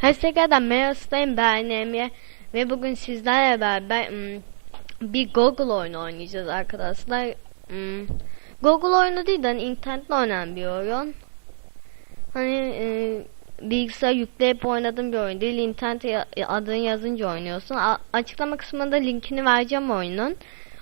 Hashtag'den Meras'tayım ben Emre ve bugün sizlerle beraber ım, bir Google oyunu oynayacağız arkadaşlar. Im, Google oyunu değil de hani internetle oynanan bir oyun. Hani e, bilgisayar yükleyip oynadığım bir oyun değil. İnternete ya- adını yazınca oynuyorsun. A- açıklama kısmında linkini vereceğim oyunun.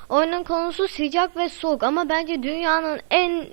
Oyunun konusu sıcak ve soğuk ama bence dünyanın en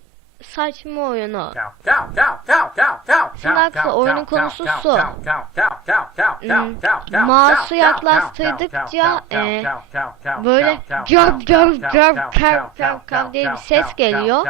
saçma oyunu. Aslında oyunun konusu su. Hmm, mouse'u yaklaştırdıkça, e, böyle cav cav cav cav cav cav diye bir ses geliyor.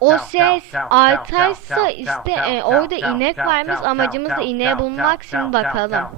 O ses artarsa işte e, orada inek varmış amacımız da ineği bulmak şimdi bakalım.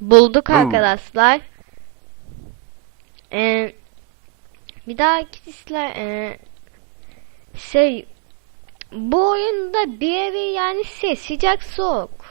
Bulduk Hmm. arkadaşlar. Ee, bir dahaki işler ee, şey bu oyunda bir evi yani şey sıcak soğuk.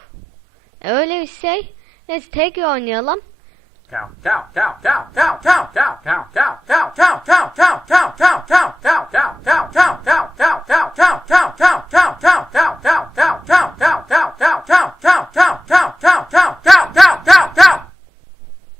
Öyle bir şey. Neyse tekrar oynayalım.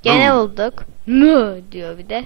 Gene Hmm. bulduk. Mü diyor bir de.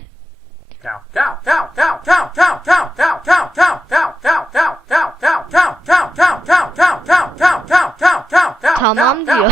Tamam diyor.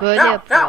Böyle yapıyor.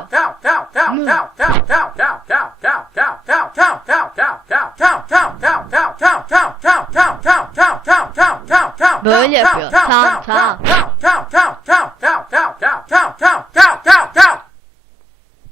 Böyle yapıyor. Tam, tam.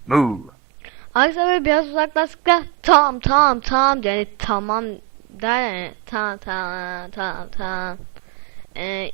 Moo. Arkadaşlar biraz uzaklaştıkça tam tam tam yani tamam der yani tamam tamam tamam tamam. Ee,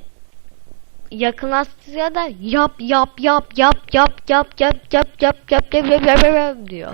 yakınlaştıkça da yap yap yap yap yap yap yap yap yap yap yap yap yap yap diyor.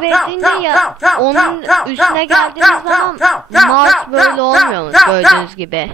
verdiğinde ya onun üstüne geldiğimiz zaman marş böyle olmuyormuş gördüğünüz gibi.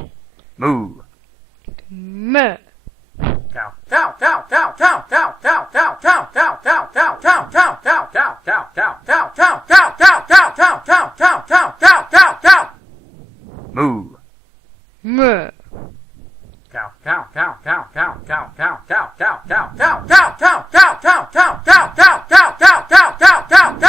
Mu. Mu.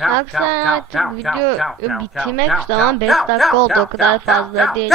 Arkadaşlar video bitirmek üzere ama 5 dakika oldu o kadar fazla değil.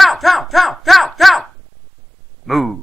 Move.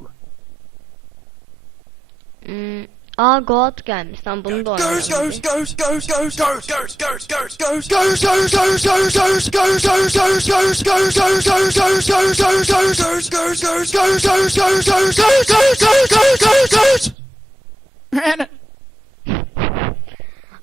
Hmm. Aa Goat gelmiş. Sen bunu da oynayabilirsin.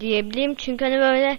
diyebileyim. Çünkü hani böyle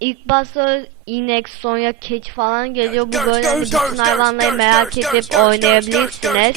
ilk başta inek sonra keçi falan geliyor. Bu böyle hani bütün hayvanları merak edip oynayabilirsiniz.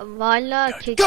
Valla kek...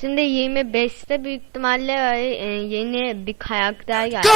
Şimdi 25'te büyük ihtimalle yeni bir karakter geldi.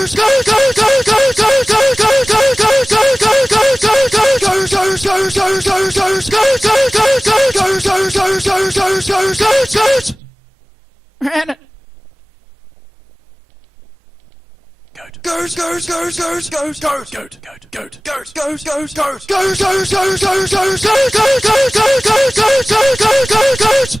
Goat. Goat, goat goes goes goes goes goes goes goes goes goes goes goes goes goes goes goes goes goes goes goes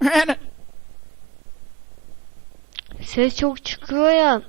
Man, Ses çok çıkıyor ya.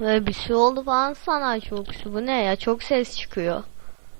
Böyle bir şey oldu falan sana çok su. Bu ne ya? Çok ses çıkıyor.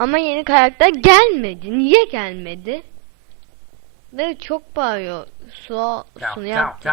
Ama yeni karakter gelmedi. Niye gelmedi? Ve çok bağırıyor. Su sunu yaptı.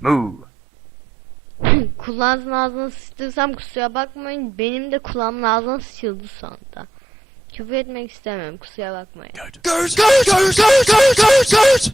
Move kulağınızın ağzına sıçtırsam kusura bakmayın. Benim de kulağımın ağzına sıçıldı sonunda. Küfür etmek istemem kusura bakmayın. Göz, göz, göz, göz, göz, göz, göz.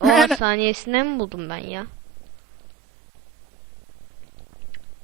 O saniyesinde mi buldum ben ya?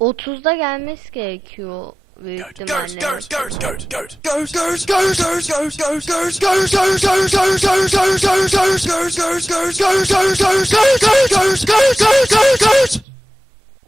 30'da gelmesi gerekiyor büyük ihtimalle. Göz, göz, göz, göz,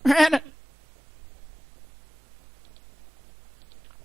granite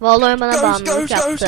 Vallahi bana bağımlılık yaptı.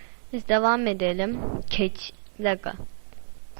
Biz devam edelim. Keç, bir dakika.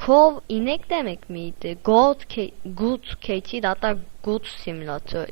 Kov inek demek miydi? Goat ke good keçiydi hatta good simülatör.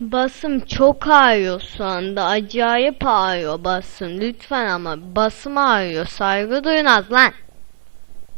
Basım çok ağrıyor şu anda. Acayip ağrıyor basım. Lütfen ama basım ağrıyor. Saygı duyun az lan.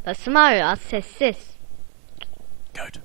Basım ağrıyor az sessiz. Good.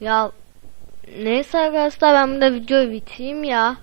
Ya neyse arkadaşlar ben burada videoyu bitireyim ya.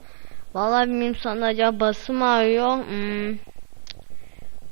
Vallahi bilmiyorum sonra acaba basım ağrıyor. Hmm.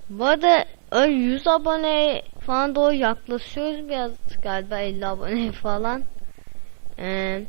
Bu arada öyle 100 abone falan doğru yaklaşıyoruz biraz galiba 50 abone falan. Ee,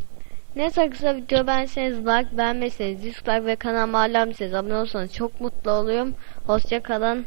neyse arkadaşlar video beğenseniz like beğenmezseniz dislike ve kanalıma hala mısınız abone olursanız çok mutlu oluyorum. Hoşça kalın.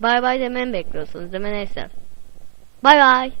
Bay bay dememi bekliyorsunuz değil mi neyse. Bay bay.